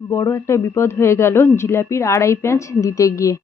বড় একটা বিপদ হয়ে গেল জিলাপির আড়াই প্যাঁচ দিতে গিয়ে।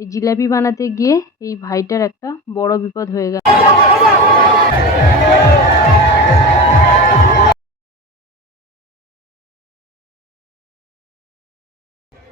এই জিলাপি বানাতে গিয়ে এই ভাইটার একটা বড় বিপদ হয়ে গেল।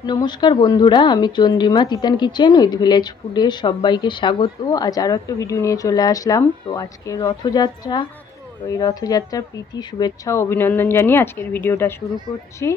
নমস্কার বন্ধুরা, আমি Chandrima Titan kitchen with village ফুডে সবাইকে স্বাগত। আজ আরও একটা ভিডিও নিয়ে চলে আসলাম। তো আজকে রথযাত্রা, তো এই রথযাত্রার প্রীতি, শুভেচ্ছা ও অভিনন্দন জানিয়ে আজকের ভিডিওটা শুরু করছি।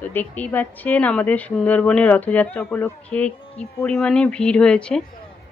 তো দেখতেই পাচ্ছেন আমাদের সুন্দরবনে রথযাত্রা উপলক্ষে কি পরিমাণে ভিড় হয়েছে।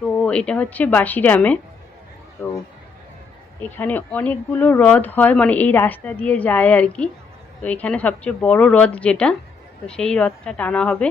তো এটা হচ্ছে বাসিরামে তো এখানে অনেকগুলো রথ হয় মানে এই রাস্তা দিয়ে যায় আর কি। তো এখানে সবচেয়ে বড় রথ যেটা, তো সেই রথটা টানা হবে।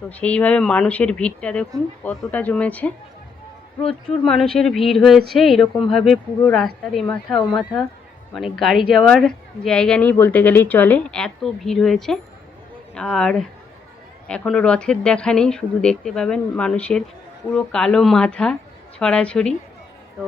তো সেইভাবে মানুষের ভিড়টা দেখুন কতটা জমেছে। প্রচুর মানুষের ভিড় হয়েছে, এরকমভাবে পুরো রাস্তার এ মাথা ও মাথা মানে গাড়ি যাওয়ার জায়গা নেই বলতে গেলেই চলে। এত ভিড় হয়েছে। আর এখনও রথের দেখা নেই, শুধু দেখতে পাবেন মানুষের পুরো কালো মাথা ছড়াছড়ি। তো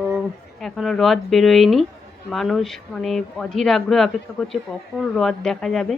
এখনও রথ বেরোয়নি, মানুষ মানে অধীর আগ্রহে অপেক্ষা করছে কখন রথ দেখা যাবে।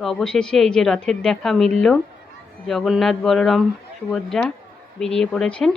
তো অবশেষে এই যে রথের দেখা মিলল, জগন্নাথ বলরাম সুভদ্রা বেরিয়ে পড়েছেন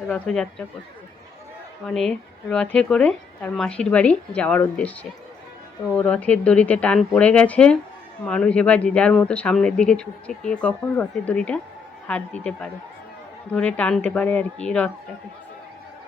রথযাত্রা করতে। মানে রথে করে তার মাসির বাড়ি যাওয়ার উদ্দেশ্যে। তো রথের দড়িতে টান পড়ে গেছে মানুষ এবার যে যার মতো সামনের দিকে ছুটছে, কে কখন রথের দড়িটা হাত দিতে পারে? ধরে টানতে পারে আর কি রথটাকে।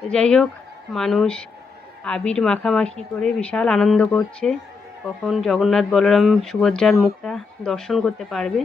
তো যাই হোক, মানুষ আবির মাখামাখি করে বিশাল আনন্দ করছে। কখন জগন্নাথ বলরাম সুভদ্রার মুখটা দর্শন করতে পারবে?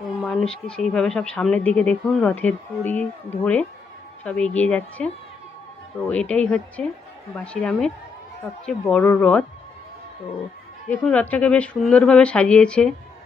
তো মানুষকে সেইভাবে সব সামনের দিকে দেখুন, রথের দড়ি ধরে সব এগিয়ে যাচ্ছে। তো এটাই হচ্ছে বাসিরামের সবচেয়ে বড় রথ। তো দেখুন, রথটাকে বেশ সুন্দরভাবে সাজিয়েছে।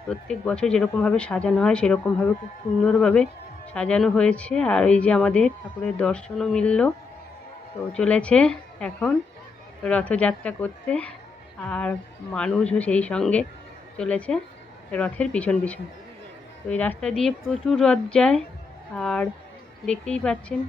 প্রত্যেক বছর যেরকমভাবে সাজানো হয়, সেরকমভাবে খুব সুন্দরভাবে সাজানো হয়েছে। আর এই যে আমাদের ঠাকুরের দর্শনও মিলল। তো চলেছে এখন রথযাত্রা করতে। আর মানুষও সেই সঙ্গে চলেছে রথের পিছন পিছন। তো এই রাস্তা দিয়ে প্রচুর রথ যায়। আর দেখতেই পাচ্ছেন,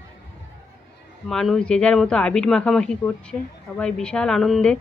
মানুষ যে যার মতো আবির মাখামাখি করছে। সবাই বিশাল আনন্দে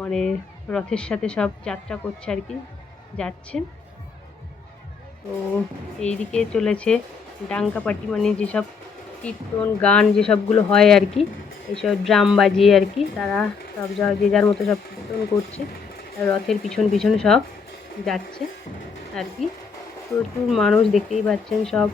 মানে রথের সাথে সব যাত্রা করছে আর কি, যাচ্ছে। তো এই দিকে চলেছে ডাঙ্কা পার্টি মানে যেসব কীর্তন, গান যেসবগুলো হয় আর কি, এইসব ড্রাম বাজিয়ে আর কি, তারা সব যে যার মতো সব কীর্তন করছে রথের পিছন পিছন সব যাচ্ছে আর কি। প্রচুর মানুষ দেখতেই পাচ্ছেন সব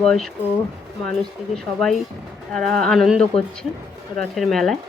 বয়স্ক মানুষ থেকে সবাই তারা আনন্দ করছে রথের মেলায়।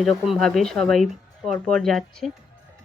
এরকমভাবে সবাই পরপর যাচ্ছে।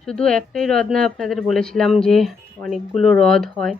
শুধু একটাই হ্রদ না, আপনাদের বলেছিলাম যে অনেকগুলো হ্রদ হয়।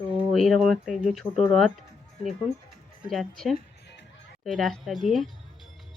তো এরকম একটা এই যে ছোটো হ্রদ দেখুন, যাচ্ছে। তো এই রাস্তা দিয়ে।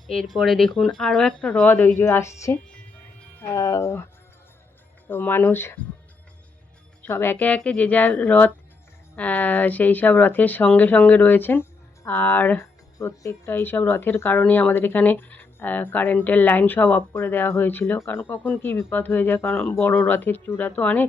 এরপরে দেখুন, আরও একটা হ্রদ ওই যে আসছে। তো মানুষ সব একে একে যে যার রথ সেই সব রথের সঙ্গে সঙ্গে রয়েছেন। আর প্রত্যেকটা এইসব রথের কারণে আমাদের এখানে কারেন্টের লাইন সব অফ করে দেওয়া হয়েছিল। কারণ কখন কী বিপদ হয়ে যায়, কারণ বড় রথের চূড়া তো অনেক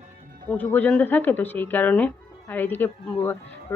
উঁচু পর্যন্ত থাকে তো সেই কারণে। আর এদিকে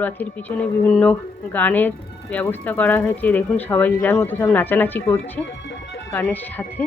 রথের পিছনে বিভিন্ন গানের ব্যবস্থা করা হয়েছে। দেখুন, সবাই যার মতো সব নাচানাচি করছে গানের সাথে।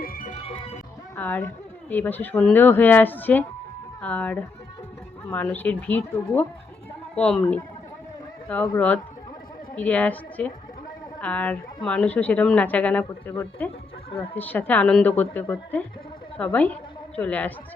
আর এই পাশে সন্ধেও হয়ে আসছে। আর মানুষের ভিড় তবুও কম নেই সব রথ ফিরে আসছে। আর মানুষও সেরকম নাচা গানা করতে করতে, রথের সাথে আনন্দ করতে করতে সবাই চলে আসছে।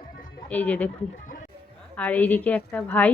এই যে দেখুন। আর এইদিকে একটা ভাই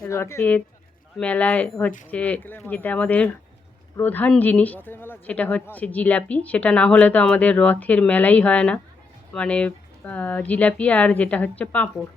রথের মেলায় হচ্ছে যেটা আমাদের প্রধান জিনিস, সেটা হচ্ছে জিলাপি। সেটা না হলে তো আমাদের রথের মেলাই হয় না। মানে জিলাপি আর যেটা হচ্ছে পাঁপড়।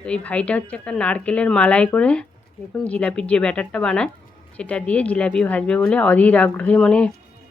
তো এই ভাইটা হচ্ছে একটা নারকেলের মালাই করে, দেখুন জিলাপির যে ব্যাটারটা বানায় সেটা দিয়ে জিলাপি ভাজবে বলে অধীর আগ্রহে মানে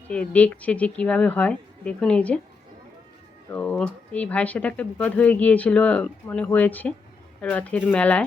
সে দেখছে যে কীভাবে হয়। দেখুন এই যে। তো এই ভাইয়ের সাথে একটা বিপদ হয়ে গিয়েছিল মানে হয়েছে রথের মেলায়।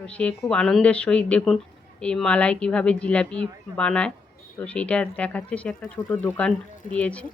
তো সে খুব আনন্দের সহিত দেখুন এই মালায় কীভাবে জিলাপি বানায়। তো সেইটা দেখাচ্ছে, সে একটা ছোট দোকান দিয়েছে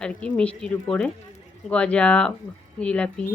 আর কি মিষ্টির উপরে। গজা, জিলাপি,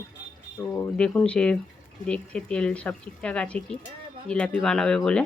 তো দেখুন সে দেখছে তেল সব ঠিকঠাক আছে কি জিলাপি বানাবে বলে।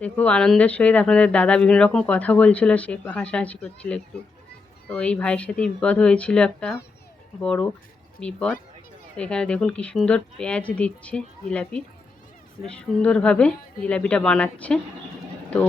সে খুব আনন্দের সহিত আপনাদের দাদা বিভিন্ন রকম কথা বলছিল, সে হাসাহাসি করছিল একটু। তো এই ভাইয়ের সাথেই বিপদ হয়েছিল একটা বড় বিপদ। তো এখানে দেখুন কি সুন্দর পেঁয়াজ দিচ্ছে জিলাপি। বেশ সুন্দরভাবে জিলাপিটা বানাচ্ছে। তো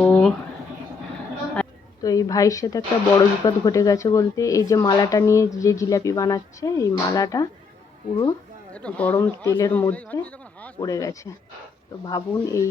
তো এই ভাইয়ের সাথে একটা বড় বিপদ ঘটে গেছে বলতে, এই যে মালাটা নিয়ে যে জিলাপি বানাচ্ছে, এই মালাটা পুরো গরম তেলের মধ্যে পড়ে গেছে। তো ভাবুন এই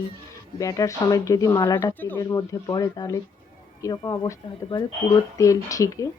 ব্যাটার সমেত যদি মালাটা তেলের মধ্যে পড়ে, তাহলে কীরকম অবস্থা হতে পারে? পুরো তেল ঠিকে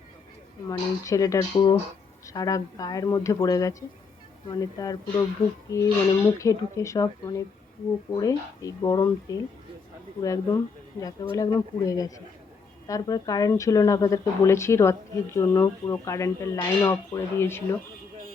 মানে ছেলেটার পুরো সারা গায়ের মধ্যে পড়ে গেছে। মানে তার পুরো বুকে মানে মুখে টুখে সব মানে পুরো পড়ে এই গরম তেল। পুরো একদম, যাকে বলে একদম পুড়ে গেছে। তারপরে কারেন্ট ছিল না, আপনাদেরকে বলেছি, রথের জন্য পুরো কারেন্টের লাইন অফ করে দিয়েছিল।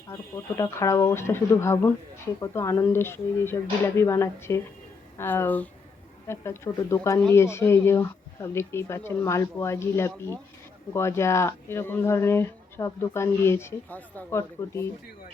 আর কতটা খারাপ অবস্থা, শুধু ভাবুন। সে কত আনন্দের সহিত এইসব জিলাপি বানাচ্ছে। একটা ছোট দোকান দিয়েছে, এই যে সব দেখতেই পাচ্ছেন, মালপোয়া, জিলাপি, গজা, এরকম ধরনের সব দোকান দিয়েছে, কটকটি।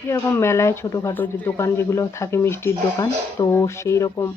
যেরকম মেলায় ছোটোখাটো যে দোকান যেগুলো থাকে, মিষ্টির দোকান, তো সেই রকম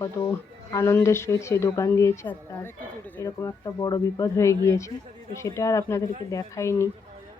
কত আনন্দের সহিত সেই দোকান দিয়েছে, আর তার এরকম একটা বড় বিপদ হয়ে গিয়েছে। তো সেটা আর আপনাদেরকে দেখাইনি,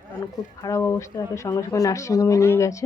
কারণ খুব খারাপ অবস্থা, তাকে সঙ্গে সঙ্গে নার্সিংহোমে নিয়ে গেছে।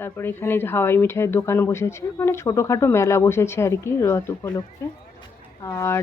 তারপরে এখানে যে হাওয়াই মিঠাইয়ের দোকান বসেছে মানে ছোটোখাটো মেলা বসেছে আর কি রথ উপলক্ষে। আর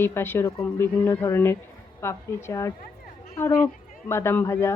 এই পাশে ওরকম বিভিন্ন ধরনের পাপড়ি চাট আরও বাদাম ভাজা,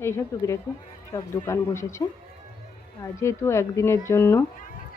এইসব টুকিটাকি সব দোকান বসেছে। আর যেহেতু একদিনের জন্য,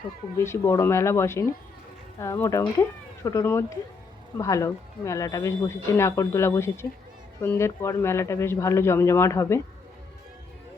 তো খুব বেশি বড় মেলা বসেনি মোটামুটি ছোটোর মধ্যে ভালো মেলাটা বেশ বসেছে নাকরদোলা বসেছে। সন্ধ্যের পর মেলাটা বেশ ভালো জমজমাট হবে।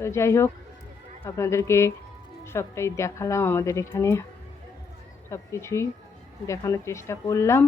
তো যাই হোক আপনাদেরকে সবটাই দেখালাম, আমাদের এখানে সব কিছুই দেখানোর চেষ্টা করলাম।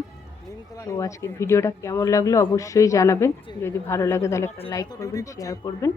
তো আজকের ভিডিওটা কেমন লাগল অবশ্যই জানাবেন। যদি ভালো লাগে তাহলে একটা লাইক করবেন, শেয়ার করবেন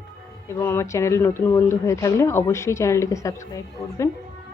এবং আমার চ্যানেলে নতুন বন্ধু হয়ে থাকলে অবশ্যই চ্যানেলটিকে সাবস্ক্রাইব করবেন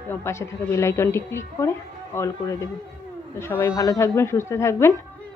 এবং পাশে থাকা বেল আইকনটি ক্লিক করে অল করে দেবেন। তো সবাই ভালো থাকবেন, সুস্থ থাকবেন।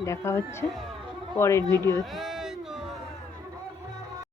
দেখা হচ্ছে পরের ভিডিওতে।